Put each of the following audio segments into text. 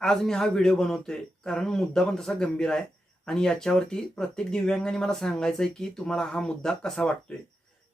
आज मी हा व्हिडिओ बनवतोय. कारण मुद्दा पण तसा गंभीर आहे. आणि याच्यावरती प्रत्येक दिव्यांगाने मला सांगायचं आहे की तुम्हाला हा मुद्दा कसा वाटतोय?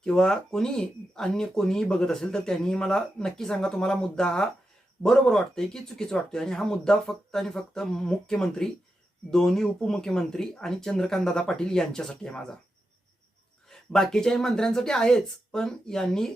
किंवा कोणी अन्य कोणीही बघत असेल तर त्यांनी मला नक्की सांगा तुम्हाला मुद्दा हा बरोबर वाटतोय की चुकीचं वाटतोय. आणि हा मुद्दा फक्त आणि फक्त मुख्यमंत्री दोन्ही उपमुख्यमंत्री आणि चंद्रकांत दादा पाटील यांच्यासाठी आहे माझा. बाकीच्याही मंत्र्यांसाठी आहेच पण यांनी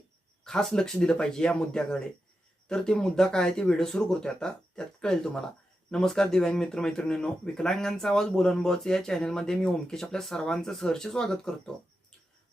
खास लक्ष दिलं पाहिजे या मुद्द्याकडे. तर ते मुद्दा काय आहे ते व्हिडिओ सुरू करतोय आता. त्यात कळेल तुम्हाला. नमस्कार दिव्यांग मित्र मैत्रिणींनो विकलांगांचा आवाज बोलनबोच या चॅनलमध्ये मी ओमकेश आपल्या सर्वांचं सहर्ष स्वागत करतो.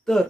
तर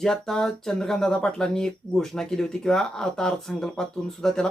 जे आता चंद्रकांत दादा पाटलांनी एक घोषणा केली होती किंवा आता अर्थसंकल्पातून सुद्धा त्याला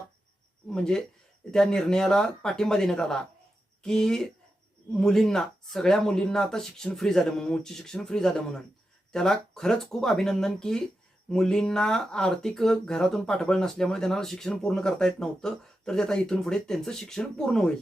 म्हणजे त्या निर्णयाला पाठिंबा देण्यात आला की मुलींना सगळ्या मुलींना आता शिक्षण फ्री झालं म्हणून उच्च शिक्षण फ्री झालं म्हणून. त्याला खरंच खूप अभिनंदन की मुलींना आर्थिक घरातून पाठबळ नसल्यामुळे त्यांना शिक्षण पूर्ण करता येत नव्हतं तर ते आता इथून पुढे त्यांचं शिक्षण पूर्ण होईल.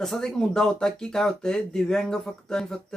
तसाच एक मुद्दा होता की काय होतंय दिव्यांग फक्त आणि फक्त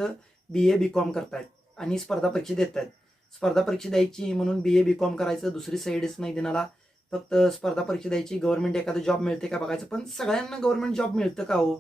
बी ए बी कॉम करतायत आणि स्पर्धा परीक्षा देत आहेत स्पर्धा परीक्षा द्यायची म्हणून बी ए बी कॉम करायचं दुसरी साईडच नाही देणारा. फक्त स्पर्धा परीक्षा द्यायची गव्हर्नमेंट एखादं जॉब मिळते का बघायचं पण सगळ्यांना गव्हर्नमेंट जॉब मिळतं का हो?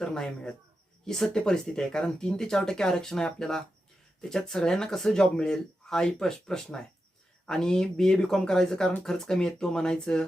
तर नाही मिळत. ही सत्य परिस्थिती आहे कारण तीन ते चार टक्के आरक्षण आहे आपल्याला. त्याच्यात सगळ्यांना कसं जॉब मिळेल हाही प्रश- प्रश्न आहे. आणि बी ए बी कॉम करायचं कारण खर्च कमी येतो म्हणायचं.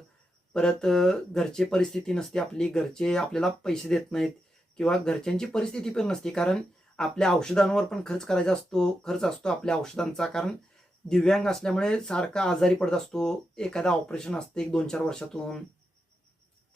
परत घरचे परिस्थिती नसते आपली घरचे आपल्याला पैसे देत नाहीत किंवा घरच्यांची परिस्थिती पण नसते कारण आपल्या औषधांवर पण खर्च करायचा असतो खर्च असतो आपल्या औषधांचा कारण दिव्यांग असल्यामुळे सारखा आजारी पडत असतो. एखादा ऑपरेशन असते एक दोन चार वर्षातून.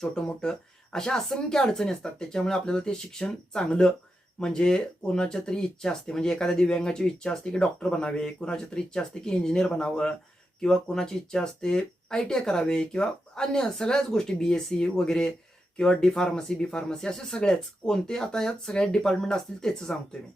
छोटं मोठं अशा असंख्य अडचणी असतात. त्याच्यामुळे आपल्याला ते शिक्षण चांगलं म्हणजे कोणाच्या तरी इच्छा असते. म्हणजे एखाद्या दिव्यांगाची इच्छा असते की डॉक्टर बनावे कोणाची तरी इच्छा असते की इंजिनियर बनावं किंवा कोणाची इच्छा असते आय टी आय करावे किंवा अन्य सगळ्याच गोष्टी बी एस सी वगैरे किंवा डी फार्मसी बी फार्मसी असे सगळ्याच. कोणते आता यात सगळ्यात डिपार्टमेंट असतील तेच सांगतोय मी.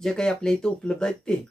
जे काही आपल्या इथं उपलब्ध आहेत ते.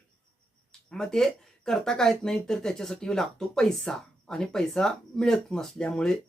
मग ते करता का येत नाही तर त्याच्यासाठी लागतो पैसा. आणि पैसा मिळत नसल्यामुळे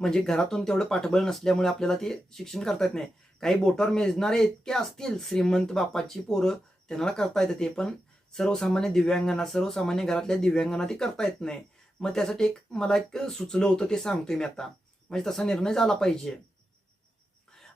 म्हणजे घरातून तेवढं पाठबळ नसल्यामुळे आपल्याला ते शिक्षण करता येत नाही. काही बोटावर मेजणारे इतके असतील श्रीमंत बापाची पोरं त्यांना करता येतं ते पण. सर्वसामान्य दिव्यांगांना सर्वसामान्य घरातल्या दिव्यांगांना ते करता येत नाही. मग त्यासाठी एक मला एक सुचलं होतं ते सांगतोय मी आता. म्हणजे तसा निर्णय झाला पाहिजे.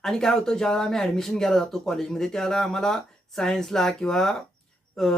आणि काय होतं ज्यावेळेला आम्ही ॲडमिशन घ्यायला जातो कॉलेजमध्ये त्यावेळेला आम्हाला सायन्सला किंवा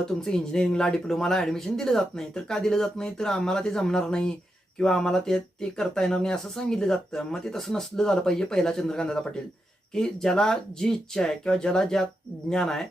तुमचं इंजिनिअरिंगला डिप्लोमाला ॲडमिशन दिलं जात नाही. तर का दिलं जात नाही? तर आम्हाला ते जमणार नाही. किंवा आम्हाला ते ते करता येणार नाही असं सांगितलं जातं. मग ते तसं नसलं झालं पाहिजे पहिला चंद्रकांतदा पाटील. की ज्याला जी इच्छा आहे किंवा ज्याला ज्या ज्ञान आहे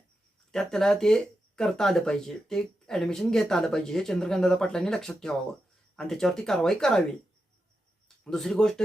त्यात त्याला ते करता आलं पाहिजे. ते ॲडमिशन घेता आलं पाहिजे. हे चंद्रकांतदादा पाटलांनी लक्षात ठेवावं. आणि त्याच्यावरती कारवाई करावी. दुसरी गोष्ट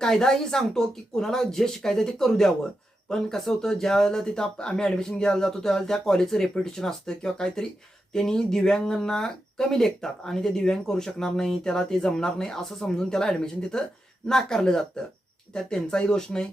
कायदाही सांगतो की कोणाला जे शिकायचं ते करू द्यावं. पण कसं होतं ज्यावेळेला तिथं आम्ही ॲडमिशन घ्यायला जातो त्यावेळेला त्या कॉलेजचं रेप्युटेशन असतं किंवा काहीतरी त्यांनी दिव्यांगांना कमी लेखतात आणि ते दिव्यांग करू शकणार नाही त्याला ते जमणार नाही असं समजून त्याला ॲडमिशन तिथं नाकारलं जातं. त्यात त्यांचाही दोष नाही.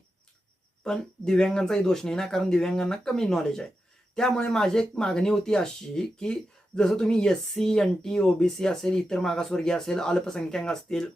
पण दिव्यांगांचाही दोष नाही ना कारण दिव्यांगांना कमी नॉलेज आहे. त्यामुळे माझी एक मागणी होती अशी की जसं तुम्ही S C N T OBC असेल इतर मागासवर्गीय असेल अल्पसंख्याक असतील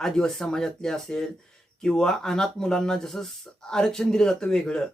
आदिवासी समाजातले असेल किंवा अनाथ मुलांना जसं आरक्षण दिलं जातं वेगळं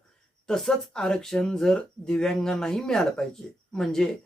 तसंच आरक्षण जर दिव्यांगांनाही मिळालं पाहिजे. म्हणजे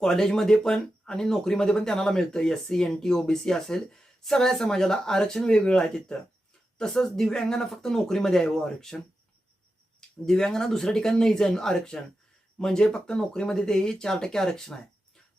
कॉलेजमध्ये पण आणि नोकरीमध्ये पण त्यांना मिळतं. S C N T OBC असेल सगळ्या समाजाला आरक्षण वेगवेगळं आहे तिथं. तसंच दिव्यांगांना फक्त नोकरीमध्ये आहे हो आरक्षण. दिव्यांगांना दुसऱ्या ठिकाणी नाही जाईल आरक्षण. म्हणजे फक्त नोकरीमध्ये तेही चार टक्के आरक्षण आहे.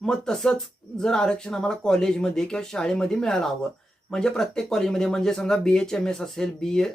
मग तसंच जर आरक्षण आम्हाला कॉलेजमध्ये किंवा शाळेमध्ये मिळायला हवं म्हणजे प्रत्येक कॉलेजमध्ये म्हणजे समजा बी एच एम एस असेल बी ए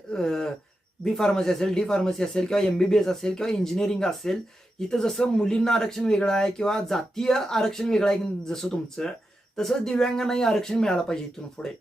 बी फार्मसी असेल डी फार्मसी असेल किंवा एम बी बी एस असेल किंवा इंजिनिअरिंग असेल इथं जसं मुलींना आरक्षण वेगळं आहे किंवा जातीय आरक्षण वेगळं आहे जसं तुमचं तसंच दिव्यांगांनाही आरक्षण मिळालं पाहिजे इथून पुढे.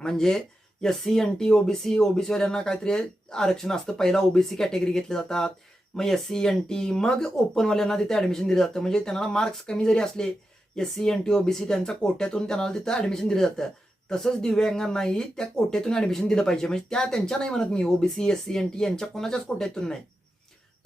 म्हणजे S C N T OBC ओबीसीवाल्यांना काहीतरी आरक्षण असतं. पहिला ओबीसी कॅटेगरी घेतले जातात. मग एस सी एन टी मग ओपनवाल्यांना तिथे ॲडमिशन दिलं जातं. म्हणजे त्यांना मार्क्स कमी जरी असले S C N T OBC त्यांच्या कोट्यातून त्यांना तिथं ॲडमिशन दिलं जातं. तसंच दिव्यांगांनाही त्या कोट्यातून ॲडमिशन दिलं पाहिजे. म्हणजे त्या त्यांच्या नाही म्हणत मी OBC S C N T यांच्या कोणाच्याच कोट्यातून नाही.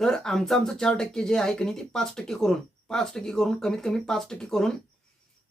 तर आमचं आमचं चार टक्के जे आहे की नाही ते पाच टक्के करून पाच टक्के करून कमीत कमी पाच टक्के करून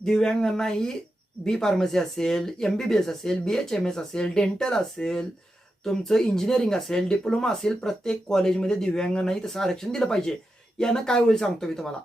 दिव्यांगांनाही बी फार्मसी असेल एम बी बी एस असेल बी एच एम एस असेल डेंटल असेल तुमचं इंजिनिअरिंग असेल डिप्लोमा असेल प्रत्येक कॉलेजमध्ये दिव्यांगांनाही तसं आरक्षण दिलं पाहिजे. यानं काय होईल सांगतो मी तुम्हाला.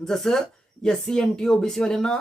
जसं एस सी एन टी ओबीसीवाल्यांना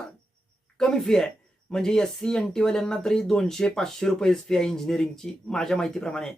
कमी फी आहे. म्हणजे एस सी एन टीवाल्यांना तरी दोनशे पाचशे रुपये फी आहे इंजिनिअरिंगची माझ्या माहितीप्रमाणे.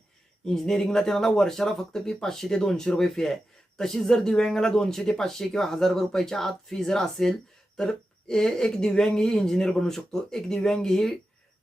इंजिनिअरिंगला त्यांना वर्षाला फक्त फी पाचशे ते दोनशे रुपये फी आहे. तशीच जर दिव्यांगाला दोनशे ते पाचशे किंवा हजार रुपयाच्या आत फी जर असेल तर एक दिव्यांग ही इंजिनियर बनू शकतो. एक दिव्यांग ही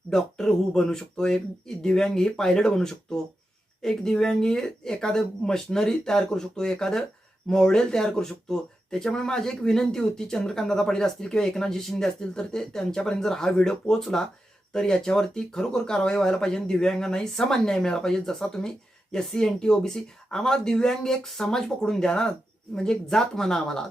डॉक्टर हू बनू शकतो. एक दिव्यांग ही पायलट बनू शकतो. एक दिव्यांगी एखादं मशिनरी तयार करू शकतो. एखादं मॉडेल तयार करू शकतो. त्याच्यामुळे माझी एक विनंती होती चंद्रकांत दादा पाटील असतील किंवा एकनाथजी शिंदे असतील तर ते त्यांच्यापर्यंत जर हा व्हिडिओ पोहोचला तर याच्यावरती खरोखर कारवाई व्हायला पाहिजे आणि दिव्यांगांनाही समान न्याय मिळाला पाहिजे. जसा तुम्ही S C N T OBC आम्हाला दिव्यांग एक समाज पकडून द्या ना. म्हणजे एक जात म्हणा आम्हाला.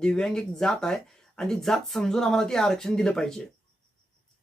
दिव्यांग एक जात आहे. आणि ती जात समजून आम्हाला ते आरक्षण दिलं पाहिजे.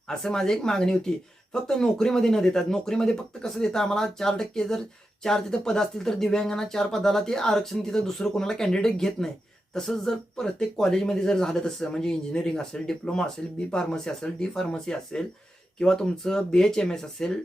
असं माझी एक मागणी होती. फक्त नोकरीमध्ये न देतात. नोकरीमध्ये फक्त कसं देतं? आम्हाला चार टक्के जर चार तिथं पद असतील तर दिव्यांगांना चार पदाला ते आरक्षण तिथं दुसरं कोणाला कॅन्डिडेट घेत नाही. तसंच जर प्रत्येक कॉलेजमध्ये जर झालं तसं म्हणजे इंजिनिअरिंग असेल डिप्लोमा असेल बी फार्मसी असेल डी फार्मसी असेल किंवा तुमचं बी एच एम एस असेल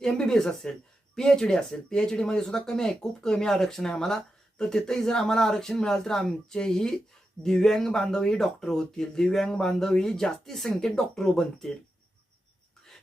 एम बी बी एस असेल पी एच डी असेल पी एच डीमध्ये सुद्धा कमी आहे खूप कमी आरक्षण आहे आम्हाला. तर तिथंही जर आम्हाला आरक्षण मिळालं तर आमचेही दिव्यांग बांधवही डॉक्टर होतील. दिव्यांग बांधवही जास्तीत संख्येत डॉक्टर बनतील.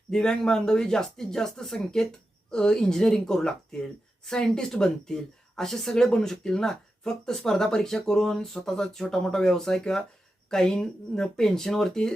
दिव्यांग बांधवही जास्तीत जास्त संख्येत इंजिनिअरिंग करू लागतील. सायंटिस्ट बनतील. असे सगळे बनू शकतील ना? फक्त स्पर्धा परीक्षा करून स्वतःचा छोटा मोठा व्यवसाय किंवा काही पेन्शनवरती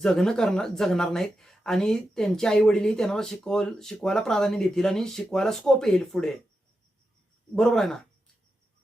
जगणं करणार जगणार नाहीत. आणि त्यांचे आई वडीलही त्यांना शिकव शिकवायला प्राधान्य देतील आणि शिकवायला स्कोप येईल पुढे. बरोबर आहे ना?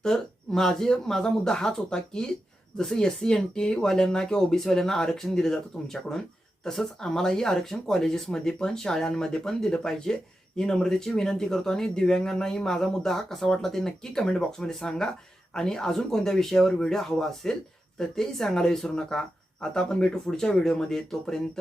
तर माझे माझा मुद्दा हाच होता की जसं एस सी एन टी वाल्यांना किंवा ओबीसी वाल्यांना आरक्षण दिलं जातं तुमच्याकडून तसंच आम्हालाही आरक्षण कॉलेजेसमध्ये पण शाळांमध्ये पण दिलं पाहिजे. ही नम्रतेची विनंती करतो आणि दिव्यांगांनाही माझा मुद्दा हा कसा वाटला ते नक्की कमेंट बॉक्समध्ये सांगा. आणि अजून कोणत्या विषयावर व्हिडिओ हवा असेल तर तेही सांगायला विसरू नका. आता आपण भेटू पुढच्या व्हिडिओमध्ये तोपर्यंत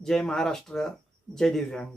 जय महाराष्ट्र जय दिव्यांग.